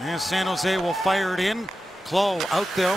And San Jose will fire it in. Clowe out there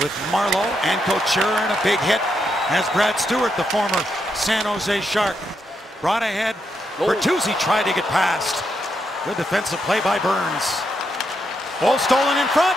with Marleau and Couture and a big hit as Brad Stuart, the former San Jose Shark, brought ahead. Oh. Bertuzzi tried to get past. Good defensive play by Burns. Ball stolen in front.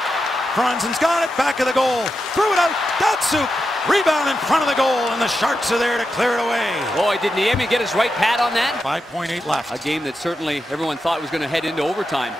Franzen's got it. Back of the goal. Threw it out. Datsyuk. Rebound in front of the goal, and the Sharks are there to clear it away. Boy, did Niemi get his right pad on that? 5.8 left. A game that certainly everyone thought was going to head into overtime.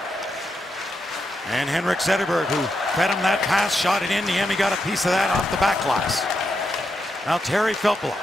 And Henrik Zetterberg, who fed him that pass, shot it in. Niemi got a piece of that off the back glass. Now Terry Filppula.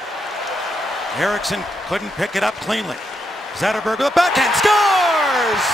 Ericsson couldn't pick it up cleanly. Zetterberg with a backhand. Scores!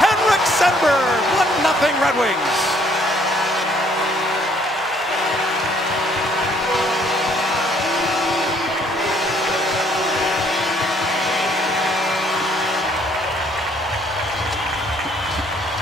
Henrik Zetterberg, 1-0 Red Wings.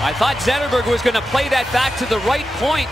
I thought Zetterberg was going to play that back to the right point.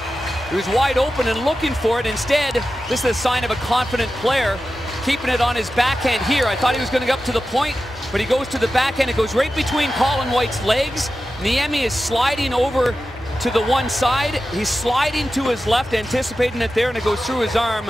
He was wide open and looking for it. Instead, this is a sign of a confident player keeping it on his backhand here. I thought he was going to go up to the point, but he goes to the backhand. It goes right between Colin White's legs. Niemi is sliding over to the one side. He's sliding to his left, anticipating it there, and it goes through his arm.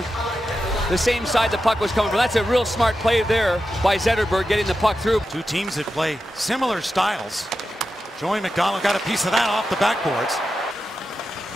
The same side the puck was coming from. That's a real smart play there by Zetterberg getting the puck through. Two teams that play similar styles. Joey MacDonald got a piece of that off the backboards.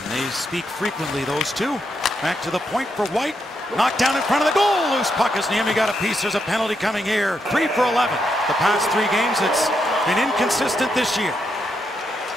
And they speak frequently, those two. Back to the point for White. Knocked down in front of the goal. Loose puck as Niemi got a piece. There's a penalty coming here. Three for 11. The past three games, it's been inconsistent this year.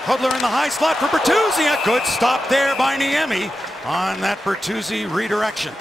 Hudler in the high slot for Bertuzzi. A good stop there by Niemi on that Bertuzzi redirection.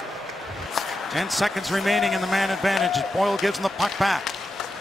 10 seconds remaining in the man advantage. Boyle gives him the puck back.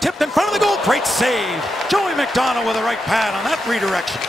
Tipped in front of the goal. Great save. Joey MacDonald with a right pad on that redirection.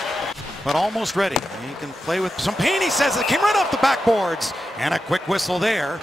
But almost ready. He can play with some pain, he says. It came right off the backboards. And a quick whistle there.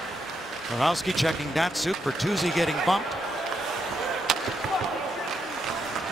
Pavelski checking Datsyuk. Bertuzzi getting bumped.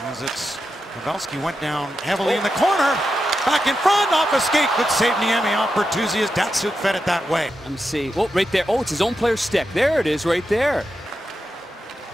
As it's Pavelski went down heavily in the corner. Back in front, off a skate. Good save Niemi off Bertuzzi as Datsyuk fed it that way. Let me see. Oh, right there. Oh, it's his own player's stick. There it is, right there.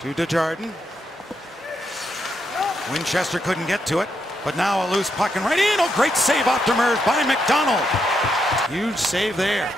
To Desjardins. Winchester couldn't get to it, but now a loose puck and right in. Oh, great save off Demers by MacDonald. Huge save there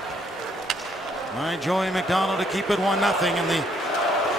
by Joey MacDonald to keep it 1-0 in the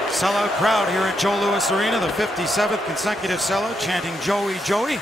sellout crowd here at Joe Louis Arena, the 57th consecutive sellout, chanting Joey, Joey.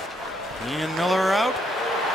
Ian Miller out.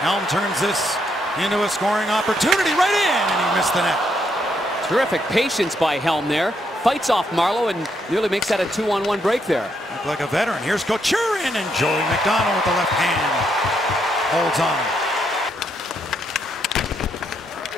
Helm turns this into a scoring opportunity right in, and he missed the net. Terrific patience by Helm there. Fights off Marleau and nearly makes that a two-on-one break there. Look like a veteran. Here's Couture in, and Joey MacDonald with the left hand holds on.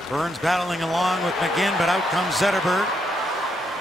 Burns battling along with McGinn, but out comes Zetterberg.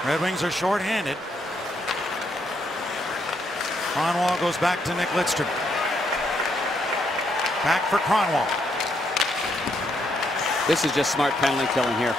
Red Wings are shorthanded. Kronwall goes back to Nick Lidstrom. Back for Kronwall. This is just smart penalty killing here.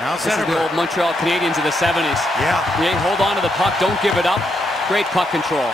Now This is the old Montreal Canadiens of the 70s. Yeah. They hold on to the puck, don't give it up. Great puck control.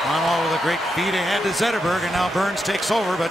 Kronwall with a great feed ahead to Zetterberg, and now Burns takes over, but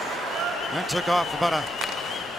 that took off about a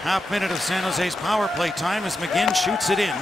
half minute of San Jose's power play time as McGinn shoots it in.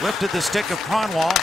Lifted the stick of Kronwall.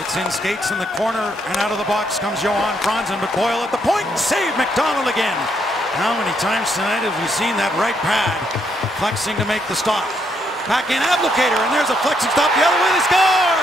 It's in skates in the corner, and out of the box comes Johan Franzen, but Boyle at the point, save MacDonald again. How many times tonight have we seen that right pad flexing to make the stop? Back in Abdelkader, and there's a flexing stop the other way, they score!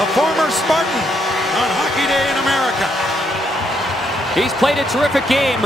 The former Spartan on Hockey Day in America. He's played a terrific game,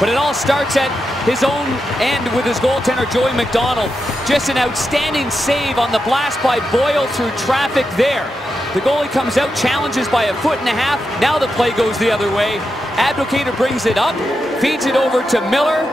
but it all starts at his own end with his goaltender, Joey MacDonald. Just an outstanding save on the blast by Boyle through traffic there. The goalie comes out, challenges by a foot and a half. Now the play goes the other way. Abdelkader brings it up, feeds it over to Miller,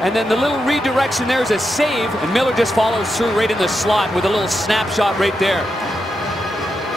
and then the little redirection there is a save, and Miller just follows through right in the slot with a little snapshot right there.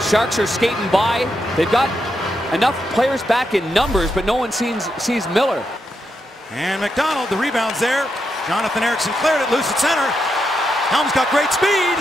Sharks are skating by. They've got enough players back in numbers, but no one sees, sees Miller. And MacDonald, the rebound's there. Jonathan Ericsson cleared it loose at center. Helm's got great speed.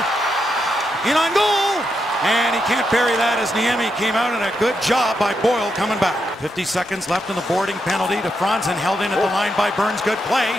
In on goal. And he can't bury that as Niemi came out and a good job by Boyle coming back. 50 seconds left in the boarding penalty to Franzen held in at the oh. line by Burns. Good play.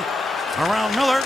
around Miller.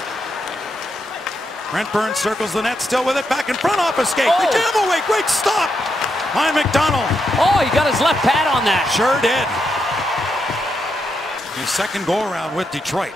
Brent Burns circles the net, still with it, back in front off escape. Oh. The jam away, great stop by MacDonald. Oh, he got his left pad on that. Sure did. His second go around with Detroit.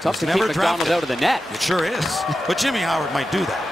Tough He's to never keep MacDonald drafted. out of the net. It sure is. But Jimmy Howard might do that.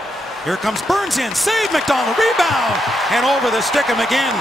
Here comes Burns in. Save MacDonald. Rebound. And over the stick him again.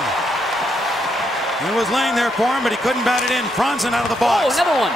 He was laying there for him, but he couldn't bat it in. Franzen out of the box. Oh, another one.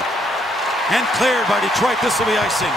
And cleared by Detroit. This will be icing.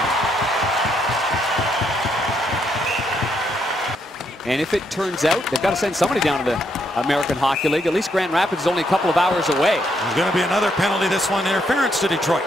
And if it turns out, they've got to send somebody down to the American Hockey League. At least Grand Rapids is only a couple of hours away. There's going to be another penalty. This one interference to Detroit.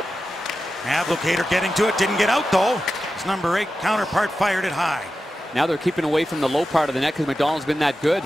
Abdelkader getting to it. Didn't get out though. His number eight counterpart fired it high. Now they're keeping away from the low part of the net because MacDonald's been that good.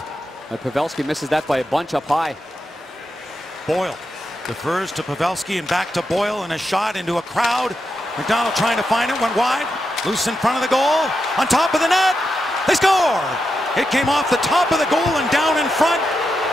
But Pavelski misses that by a bunch up high. Boyle defers to Pavelski and back to Boyle and a shot into a crowd. MacDonald trying to find it, went wide. Loose in front of the goal. On top of the net. They score. It came off the top of the goal and down in front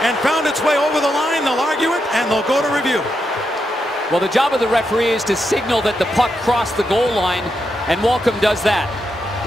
and found its way over the line. They'll argue it and they'll go to review. Well, the job of the referee is to signal that the puck crossed the goal line, and Walkom does that.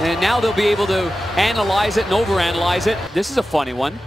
And now they'll be able to analyze it and overanalyze it. This is a funny one.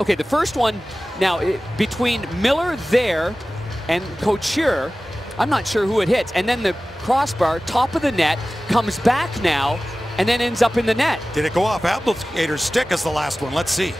Okay, the first one, now it, between Miller there and Couture, I'm not sure who it hits. And then the crossbar, top of the net, comes back now and then ends up in the net. Did it go off Abdelkader's stick as the last one? Let's see.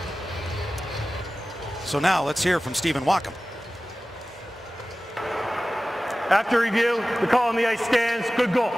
So now let's hear from Stephen Walkom. After review, the call on the ice stands. Good goal.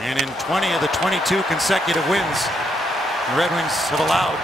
And in 20 of the 22 consecutive wins, the Red Wings have allowed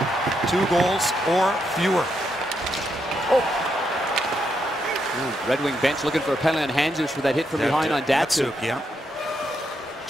two goals or fewer. Oh. Ooh, Red Wing bench looking for a penalty on Handzus for that hit from behind uh, on Datsyuk. yeah.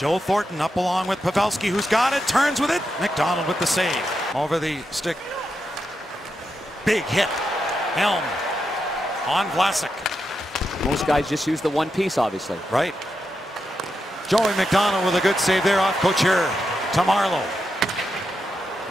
Joe Thornton up along with Pavelski, who's got it, turns with it. MacDonald with the save. Over the stick. Big hit. Helm on Vlasic. Most guys just use the one piece, obviously. Right. Joey MacDonald with a good save there off Couture to Marleau.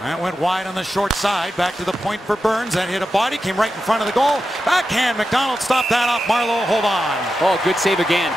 That went wide on the short side. Back to the point for Burns. That hit a body, came right in front of the goal. Backhand. MacDonald stopped that off Marleau. Hold on. Oh, good save again.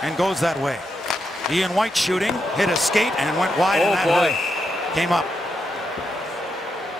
And goes that way. Ian White shooting. Hit a skate and went wide. Oh, and that boy. hurt. Came up.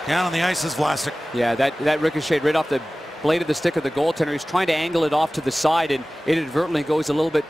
Down on the ice is Vlasic. Yeah, that, that ricocheted right off the blade of the stick of the goaltender. He's trying to angle it off to the side, and inadvertently goes a little bit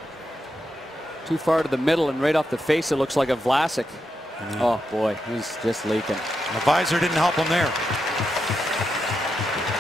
too far to the middle, and right off the face, it looks like a Vlasic. Mm-hmm. Oh, boy, he's just leaking. The visor didn't help him there.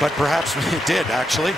But perhaps it did, actually.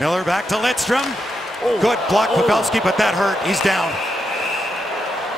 Miller back to Lidstrom. Oh. Good block, oh. Pavelski, but that hurt. He's down.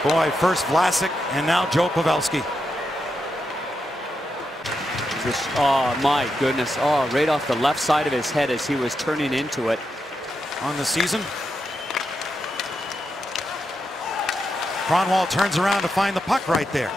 Boy, first Vlasic and now Joe Pavelski. Just- oh, my goodness. Oh, right off the left side of his head as he was turning into it. on the season. Kronwall turns around to find the puck right there.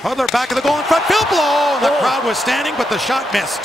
Hudler back of the goal in front. Filppula. The Oh. crowd was standing, but the shot missed.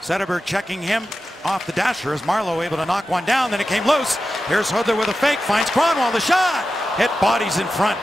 Zetterberg checking him off the dasher. Is Marleau able to knock one down? Then it came loose. Here's Hudler with a fake. Finds Kronwall. The shot. Hit bodies in front.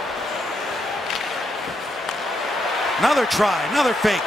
Another try. Another fake.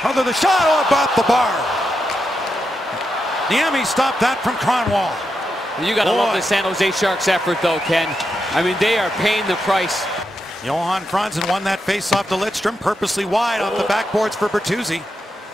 Hudler the shot. Oh, about the bar. Niemi stopped that from Kronwall. You got to love the San Jose Sharks effort, though, Ken. I mean, they are paying the price. Johan Franzen won that face-off to Lidstrom, purposely wide off the backboards for Bertuzzi.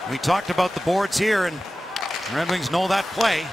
We talked about the boards here, and the Red Wings know that play.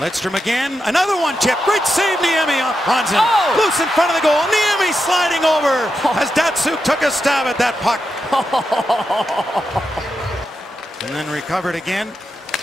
Lidstrom again, another one tip. Great save, Niemi off Oh! Loose in front of the goal. Niemi sliding over as Datsyuk took a stab at that puck. and then recovered again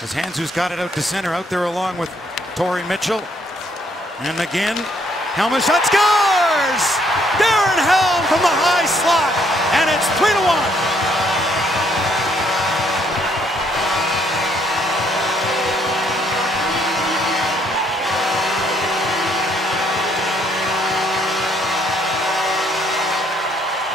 as Handzus got it out to center, out there along with Torrey Mitchell. And again, Helm shot scores! Darren Helm from the high slot, and it's three to one.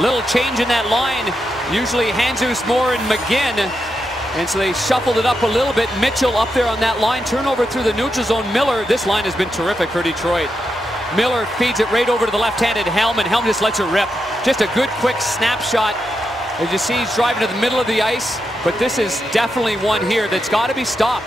Little change in that line. Usually Handzus, Moore, and McGinn. And so they shuffled it up a little bit. Mitchell up there on that line. Turnover through the neutral zone. Miller, this line has been terrific for Detroit. Miller feeds it right over to the left-handed Helm, and Helm just lets it rip. Just a good, quick snapshot. As you see, he's driving to the middle of the ice. But this is definitely one here that's got to be stopped.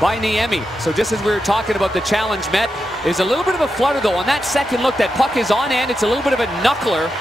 by Niemi. So just as we were talking about the challenge met, is a little bit of a flutter though. On that second look, that puck is on end. It's a little bit of a knuckler.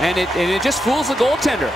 And it, and it just fools the goaltender.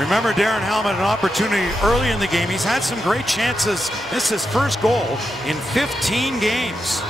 Remember Darren Helmut an opportunity early in the game. He's had some great chances. This is his first goal in 15 games.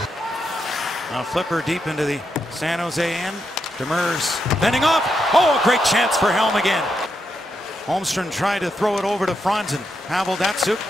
Now flipper deep into the San Jose end. Demers bending off. Oh, a great chance for Helm again. Holmstrom tried to throw it over to Franzen. Pavel Datsyuk.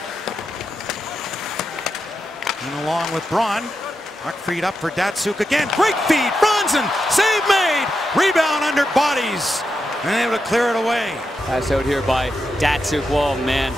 And along with Braun. Puck freed up for Datsyuk again. Great feed. Franzen. Save made. Rebound under bodies. And able to clear it away. Pass out here by Datsyuk. Whoa, man.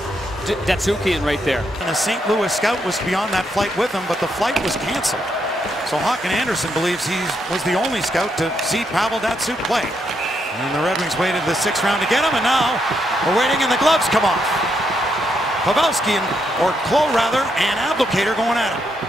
D Datsyukian right there. And the St. Louis scout was to be on that flight with him, but the flight was canceled. So Håkan Andersson believes he was the only scout to see Pavel Datsyuk play. And the Red Wings waited the sixth round to get him, and now we're waiting and the gloves come off. Pavelski, and, or Clowe rather, and Abdelkader going at him.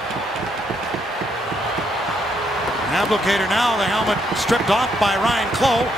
Abdelkader now, the helmet stripped off by Ryane Clowe.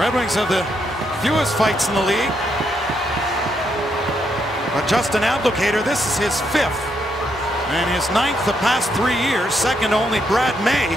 Red Wings have the fewest fights in the league. But Justin Abdelkader, this is his fifth. And his ninth the past three years, second only Brad May,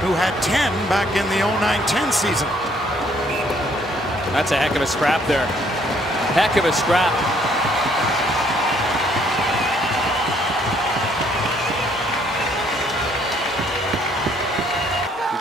who had 10 back in the 09-10 season. That's a heck of a scrap there. Heck of a scrap.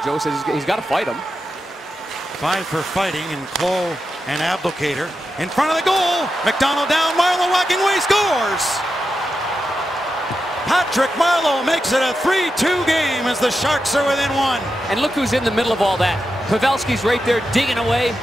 Joe says he's, he's got to fight him. Five for fighting, and Clowe and Abdelkader in front of the goal. MacDonald down, Marleau walking away, scores! Patrick Marleau makes it a 3-2 game as the Sharks are within one. And look who's in the middle of all that. Pavelski's right there digging away.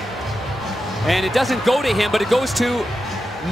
And it doesn't go to him, but it goes to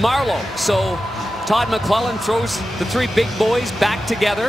Marleau. So Todd McLellan throws the three big boys back together.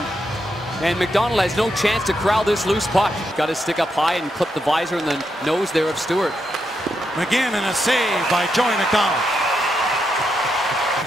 And MacDonald has no chance to corral this loose puck. Got his stick up high and clip the visor in the nose there of Stuart. McGinn and a save by Joey MacDonald.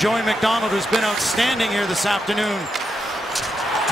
Joey MacDonald, who's been outstanding here this afternoon.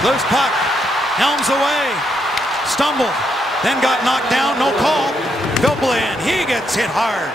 Loose puck. Helms away. Stumbled. Then got knocked down. No call. Filppula He gets hit hard.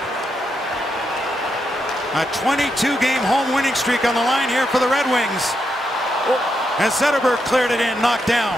A 22-game home winning streak on the line here for the Red Wings. Oh, As Zetterberg cleared it in, knocked down.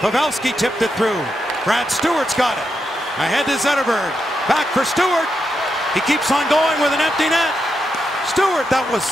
Pavelski tipped it through. Brad Stuart's got it. Ahead to Zetterberg. Back for Stuart. He keeps on going with an empty net. Stuart, that was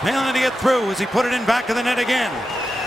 failing to get through as he put it in back of the net again.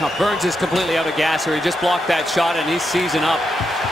Now Burns is completely out of gas here. He just blocked that shot and he's seizing up.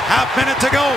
Half minute to go.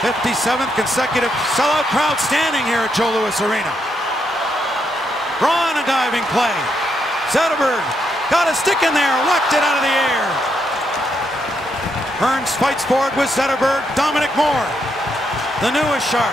57th consecutive sellout crowd standing here at Joe Louis Arena. Braun a diving play. Zetterberg got a stick in there, whacked it out of the air. Burns fights forward with Zetterberg. Dominic Moore, the newest Shark,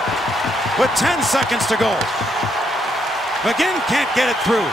with 10 seconds to go. McGinn can't get it through.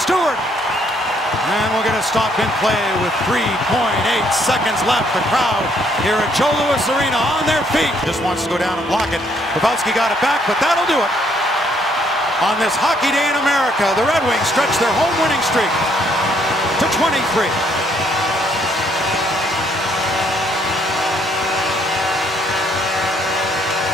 Stuart. And we'll get a stop in play with 3.8 seconds left. The crowd here at Joe Louis Arena on their feet. Just wants to go down and block it. Pavelski got it back, but that'll do it. On this hockey day in America, the Red Wings stretch their home winning streak to 23.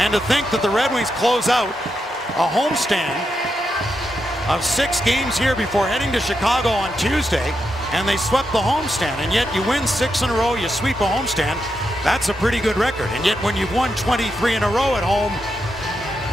And to think that the Red Wings close out a homestand of six games here before heading to Chicago on Tuesday, and they swept the homestand, and yet you win six in a row, you sweep a homestand, that's a pretty good record. And yet when you've won 23 in a row at home,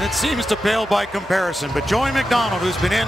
it seems to pale by comparison. But Joey MacDonald, who's been in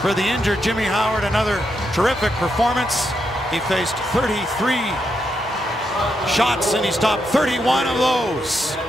for the injured Jimmy Howard, another terrific performance. He faced 33 shots and he stopped 31 of those.